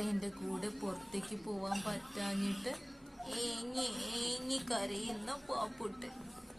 എന്റെ കൂടെ പുറത്തേക്ക് പോവാൻ പറ്റാഞ്ഞിട്ട് ഏങ്ങി ഏങ്ങി കരയുന്ന പാപ്പുട്ട്.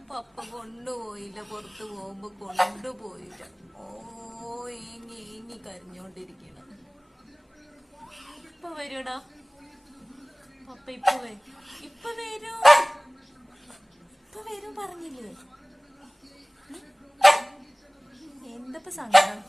പപ്പ കൊണ്ടുപോയില്ല പുറത്ത് പോകുമ്പോൾ കൊണ്ടുപോയില്ല. ഓ ഏങ്ങി ഏങ്ങി കരഞ്ഞോണ്ടിരിക്കണം. ഇപ്പൊ വരൂടാ. പപ്പ ഇപ്പൊ വരും. ഇപ്പൊ വരൂ. ഇപ്പൊ വരും പറഞ്ഞില്ലേ? എന്തപ്പോ സങ്കടം?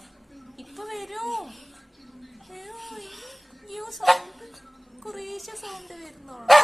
ഇപ്പൊ വരൂ. സൗണ്ട് കുറേശ്ശെ സൗണ്ട് വരുന്നോളൂ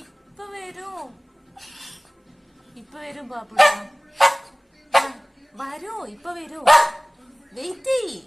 ഇപ്പൊ വരൂ. ഇപ്പൊ വരും ബാബു വരൂ ഇപ്പൊ വരൂ. വെയിറ്റ് ചെയ്യ്.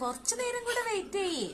കുറച്ചു നേരം കൂടെ വെയിറ്റ് ചെയ്യ്.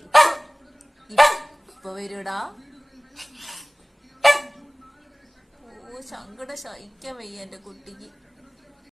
ഇപ്പൊ- വരൂടാ. ഓ സങ്കടം സഹിക്കാൻ വയ്യ എന്റെ കുട്ടിക്ക്.